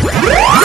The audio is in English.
Yeah!